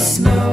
snow.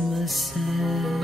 myself.